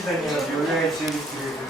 Засідання об'являється відкритим.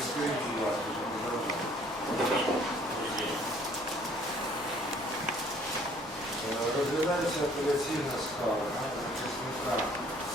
Розглядається апеляційна скарга захисника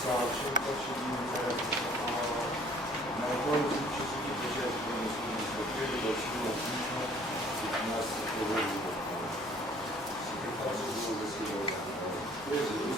Савченка, інтересів Шаповала, на якому слідчі суді Печерської міської статті до всього квітня 15 року. Секретар судового засідання. Президент,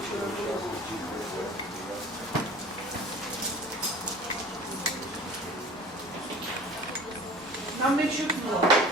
Нам не чутно.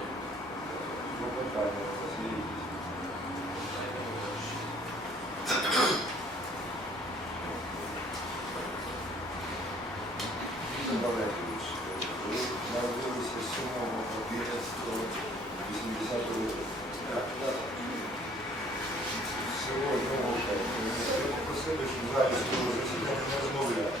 залі судового засідання не розмовляти.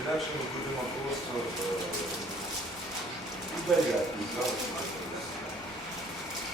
Інакше ми будемо просто удаляти з залу.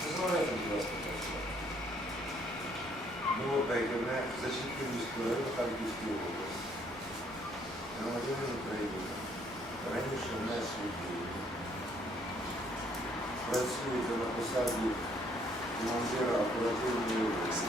Розмовляйте, будь ласка, просто. Новока, яке зачіпив міської району Харківської області. Громадянин України. Раніше не суддів. Працюєте на посаді командира оперативної області,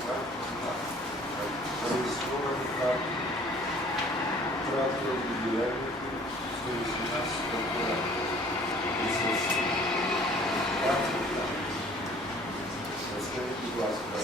Зареєстровані так. Втратили діяльників 118 року. Так? Так. Скажіть, будь ласка,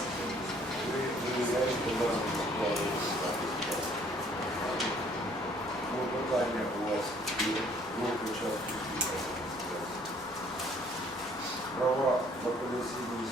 ви довіряєте даному складу? Питання у вас є до початку. Права в апеляційній?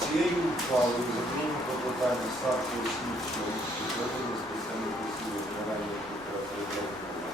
Цією ухвалою закрили клопотання старшого слідчого управління спеціальних осіб Генеральної прокуратури України.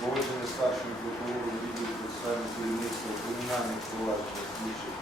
Погодження старшим прокурором відділу процесуального керівництва кримінальних проваджень слідчих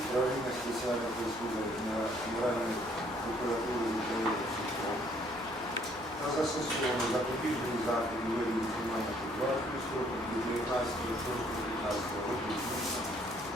управління спеціальних розслідувань Генеральної прокуратури України застосовано у вигляді тримання під вартою строком до 19.06.15 року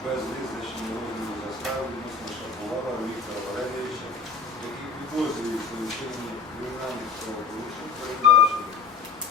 без визначення розміру застави відносно Шаповала Віктора Валерійовича, який підозрюється у вчиненні кримінальних правопорушень, передбачених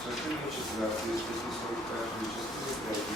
частиною 4 статті 41, частиною 3 статті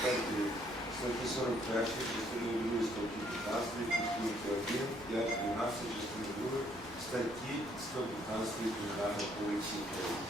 335, статті 41, частиною 2 статті 15, підпункти 1, 5, 12, частиною 2 статті 115 Кримінального кодексу України.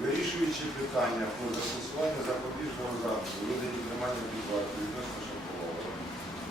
Вирішуючи питання про застосування запобіжного заходу, видані тримання під відносно Шаповала,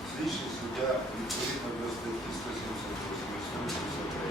слідчий суддя відповідно до статті 178 183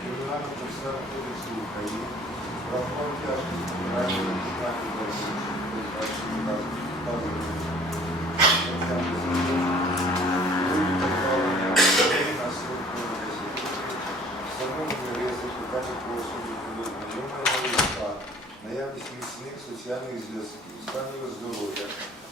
Кримінального процесуального кодексу України Враховуючи тяжкість реальної виконання закону, та наявність міцних соціальних зв'язків, стан його здоров'я,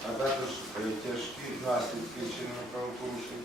а також е, тяжкі наслідки вчинення правопорушень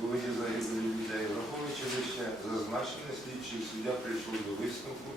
у виді загибелі людей, враховуючи лише зазначене, слідчий суддя прийшов до висновку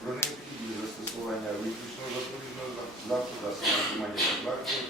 про необхідність застосування виключного запобіжного заходу, саме тримання під вартою,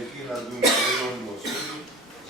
який, на думку районного суду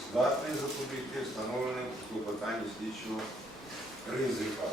здатний запобігти встановленим у клопотанні слідчого ризика.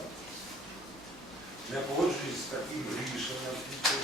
Не погоджуюсь з таким рішенням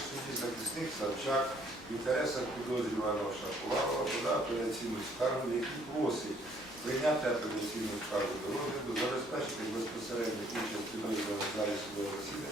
судді захисник Савчак в інтересах підозрюваного Шаповалова подав апеляційну скаргу, який просить прийняти апеляційну скаргу до розгляду, забезпечити безпосередньо участь підозрюваного залі судового засідання,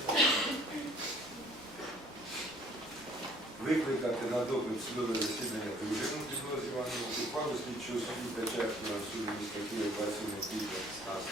викликати на допит судове засідання дружину підозрюваного, ухвалу слідчого судді Печерського суду міста Києва 27 квітня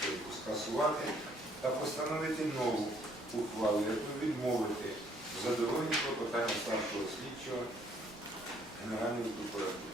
16 скасувати та постановити нову ухвалу, відмовити в задоволенні клопотання старшого слідчого Генеральної прокуратури.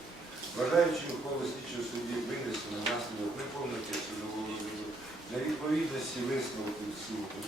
Вважаючи ухвалу слідчого судді винесено внаслідок неповноти судового розгляду для відповідності висновків суду,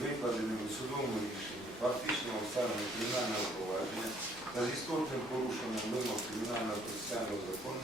викладеним у судовому рішенні, фактичного обставини кримінального провадження та з істотним порушенням вимог кримінального процесуального закону,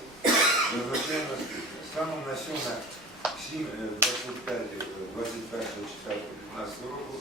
наступне. Станом на 7 7, е, 25, е, 21 4 15 року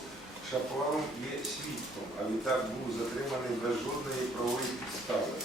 Шаповалов є свідком, а відтак був затриманий без жодної правової підстави.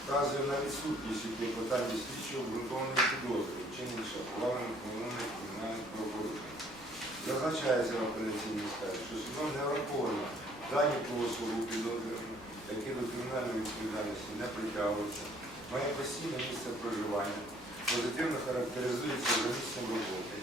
Вказує на відсутність у клопотанні слідчого обґрунтованої підозри, вчинені Шаповалом встановлених кримінальних правопорушень. Зазначається в апеляційній скарзі, що судом не враховано дані по особу підозрюваного, які до кримінальної відповідальності не притягуються, має постійне місце проживання, позитивно характеризується місцем роботи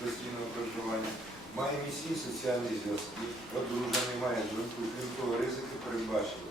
постійного проживання, має міцні соціальні зв'язки, одружений, має жінку, крім того, ризики передбачені.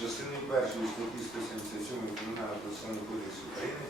Частиною першої статті 177 Кримінального процесуального кодексу України,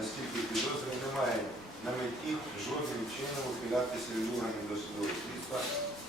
оскільки підозри немає на меті жодним чином ухилятися від органів досудового слідства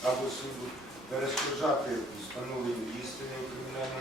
або суду, перешкоджати встановленню істини у кримінальному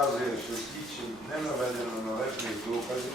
вказує, що слідчим не наведено належних доказів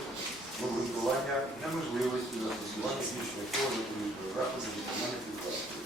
обґрунтування неможливості застосування іншого запобіжного заходу виконання підвартою.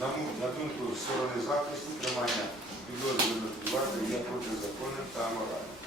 На, на думку сторони захисту, тримання підозрюваного під вартою є протизаконним та аморальним.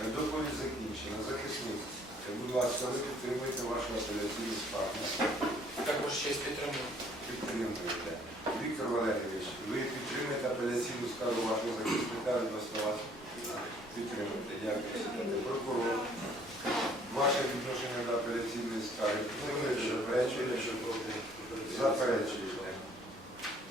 Е, Доповідь закінчена. Захисник, е, будь ласка, ви підтримуєте вашу апеляційну скаргу. Також щось підтримую. Підтримуєте. Віктор Валерійович, ви підтримуєте апеляційну скаргу вашого захисника від вас? Підтримуєте. Дякую. Прокурор. Ваше відношення до апеляційної скарги. Підтримуєте, заперечуєте? Заперечуєте.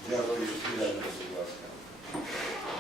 Дякую, сідайте, будь ласка.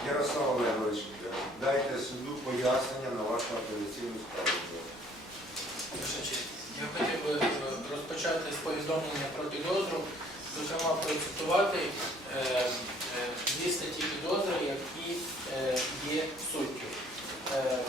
Ярослав Олегович, дайте суду пояснення на вашу апеляційну скаргу. Я хотів би е, розпочати з повідомлення про підозру, зокрема процитувати е, е, статті підозри, які е, є суттю. Е,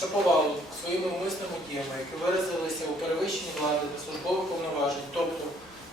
Шаповалу своїми умисними діями, які виразилися у перевищенні влади та службових повноважень, тобто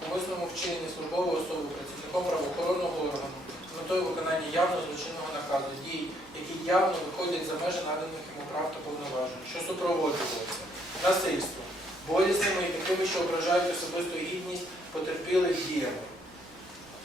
умисному вчиненні службової особи працівником правоохоронного органу з метою виконання явно злочинного наказу дій, які явно виходять за межі наданих йому прав та повноважень, що супроводжувалися насильством, болісними і такими, що ображають особисту гідність потерпілих діями.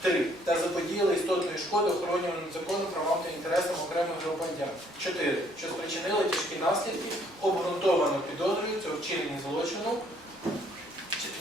Три. Та заподіяли істотної шкоди охоронюваним законом правам та інтересам окремих громадян. Чотири. Що спричинили тяжкі наслідки, обґрунтовано підозрюються у вчиненні злочину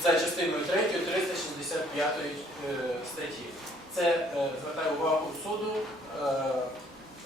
за частиною 3 365 е, статті. Це звертає звертаю увагу суду е,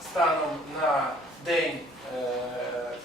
станом на день е,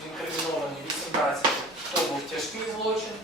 інкримінований 18 то був тяжкий злочин.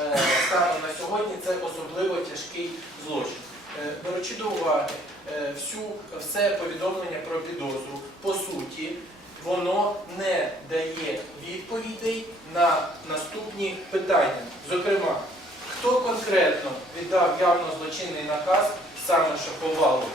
Е, станом на сьогодні це особливо тяжкий злочин. Е, Беручи до уваги е, всю, все повідомлення про підозру, по суті, воно не дає відповідей на наступні питання. Зокрема, хто конкретно віддав явно злочинний наказ саме Шаповалову?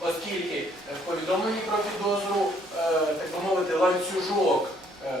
Оскільки в повідомленні про підозру, е, так би мовити, ланцюжок е,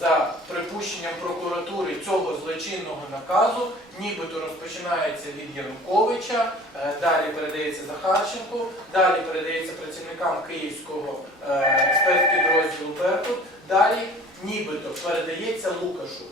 за припущенням прокуратури цього злочинного наказу, нібито розпочинається від Януковича, е, далі передається Захарченку, далі передається працівникам Київського е, спецпідрозділу Беркут, далі нібито передається Лукашу.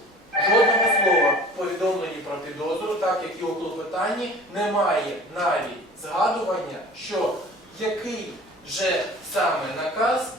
Жодного слова в повідомленні про підозру, так як і у клопотанні, немає навіть згадування, що який же саме наказ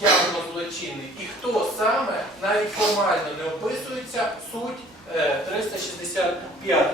явно злочинний і хто саме навіть формально не описується суть е, 365.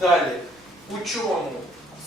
Далі, у чому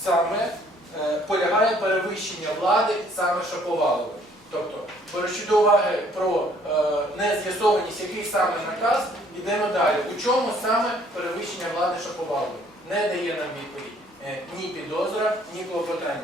саме е, полягає перевищення влади саме Шаповалової? Тобто, беручи до уваги про е, нез'ясованість, який саме наказ, йдемо далі. У чому саме перевищення влади Шаповалової? Не дає нам відповідь е, ні підозра, ні клопотання.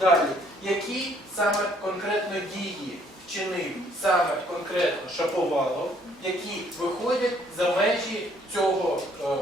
Далі, які саме конкретно дії вчинив саме конкретно Шаповалов, які виходять за межі цього, е, е,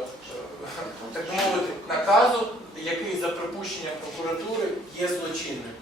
так мовити, наказу, який за припущенням прокуратури є злочинним.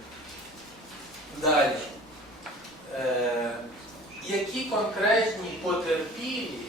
Далі. Е, які конкретні потерпілі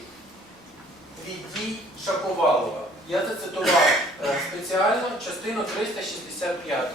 від дій Шаповалова? Я зацитував спеціально частину 365.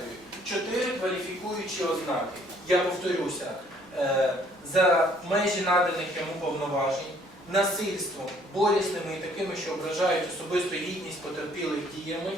Чотири кваліфікуючі ознаки. Я повторюся, е, за межі наданих йому повноважень, насильством, болісними і такими, що ображають особисту гідність потерпілих діями,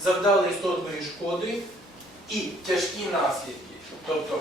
завдали істотної шкоди і тяжкі наслідки. Тобто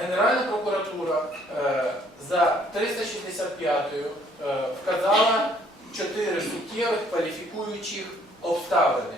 Генеральна прокуратура е, за 365-ю е, вказала чотири суттєвих кваліфікуючих обставини.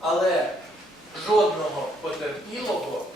Але жодного потерпілого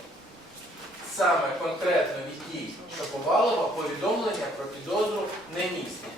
саме конкретно від дій Шаповалова повідомлення про підозру не містить.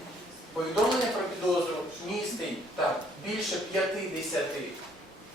Повідомлення про підозру містить там більше 50,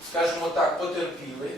скажімо так, потерпілих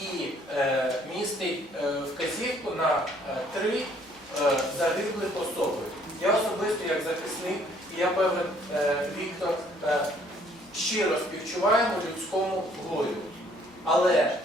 і е, містить е, вказівку на е, три е, загиблих особи. Я особисто як захисник, і я певен, е, Віктор, е, щиро співчуваємо людському горю. Але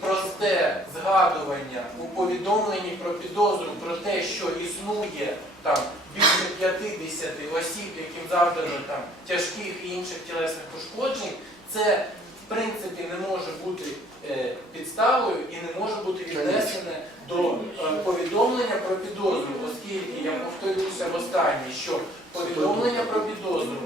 просте згадування у повідомленні про підозру про те, що існує там більше 50 осіб, яким завдано там тяжких і інших тілесних ушкоджень, це в принципі не може бути е, підставою і не може бути віднесене до е, повідомлення про підозру, оскільки я повторюся востаннє, що повідомлення про підозру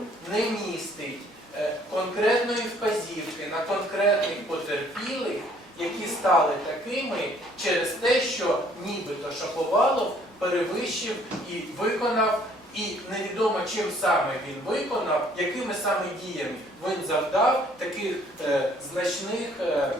не містить е, конкретної вказівки на конкретних потерпілих, які стали такими через те, що нібито Шаповалов перевищив і виконав, і невідомо чим саме він виконав, якими саме діями він завдав таких е, значних. Е,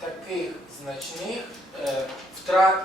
таких значних е, втрат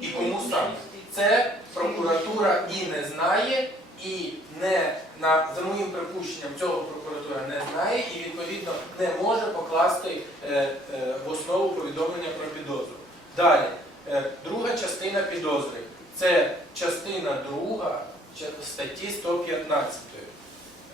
і кому саме. Це прокуратура і не знає, і не на за моїм припущенням цього прокуратура не знає і відповідно не може покласти е, е, в основу повідомлення про підозру. Далі, е, друга частина підозри. Це частина друга статті 115.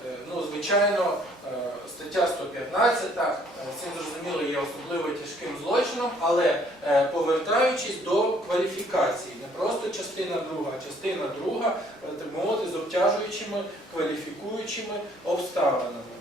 Е, Ну, звичайно, е, стаття 115, е, цим зрозуміло, є особливо тяжким злочином, але повертаючись до кваліфікації, не просто частина друга, а частина друга, так мовити, з обтяжуючими кваліфікуючими обставинами.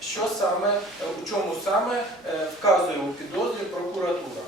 Що саме, у чому саме вказує у підозрі прокуратура?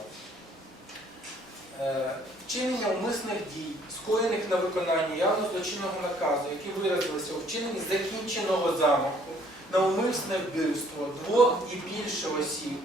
Е, Вчинення умисних дій, скоєних на виконанні явно злочинного наказу, які виразилися у вчиненні закінченого замаху на умисне вбивство двох і більше осіб.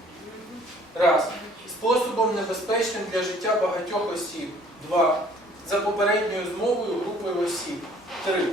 Раз. Способом небезпечним для життя багатьох осіб. Два. За попередньою змовою групою осіб. Три.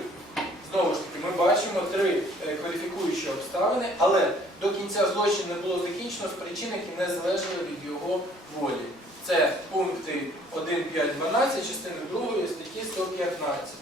Знову ж таки, ми бачимо три е, кваліфікуючі обставини, але до кінця злочин не було закінчено з причин, які не залежали від його волі. Це пункти 1, 5, 12 частини 2 статті 115.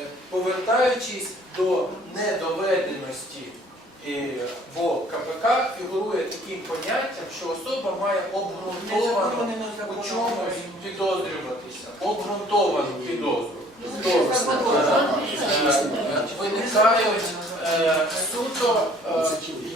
Е, Повертаючись до недоведеності е, в КПК, фігурує таким поняттям, що особа має обґрунтовано у чомусь підозрюватися, обґрунтовану підозру. Тобто, е, виникають е, суто е,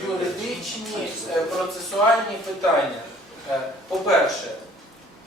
юридичні е, процесуальні питання. Е, По-перше,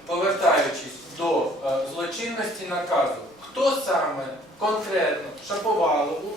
повертаючись до е, злочинності наказу, хто саме конкретно Шаповалову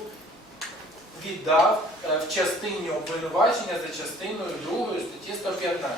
віддав е, в частині обвинувачення за частиною 2 статті 115?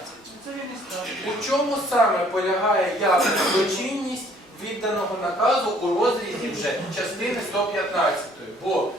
Це він і сказав. У чому саме полягає явна злочинність відданого наказу у розрізі вже частини 115? Бо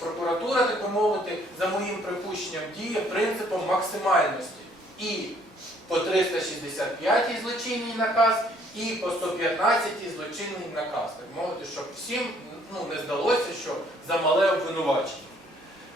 прокуратура, так би мовити, за моїм припущенням, діє принципом максимальності. І по 365 злочинний наказ, і по 115 злочинний наказ. Так мовити, щоб всім ну, не здалося, що замале обвинувачення.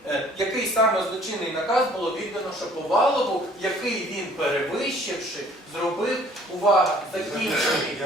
Е, Який саме злочинний наказ було віддано Шаповалову, який він, перевищивши, зробив, увага, закінчений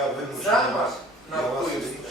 замах на вбивство.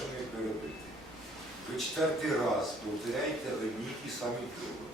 Ви четвертий раз повторяєте одні ті самі доводи.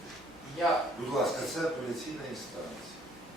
Я Будь ласка, це апеляційна інстанція.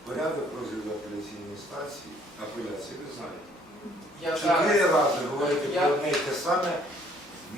Порядок розгляду апеляційної інстанції, апеляції, ви знаєте. Чотири рази говорити про одне й те саме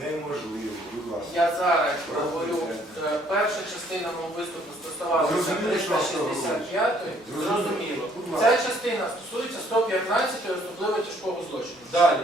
неможливо. Будь ласка. я зараз говорю, е, перша частина мого виступу стосувалася Зрозуміло, що 365 Зрозуміло. Ця частина стосується 115 особливо тяжкого злочину. Далі.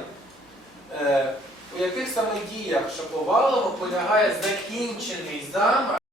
Е, у яких саме діях Шаповалова полягає закінчений замах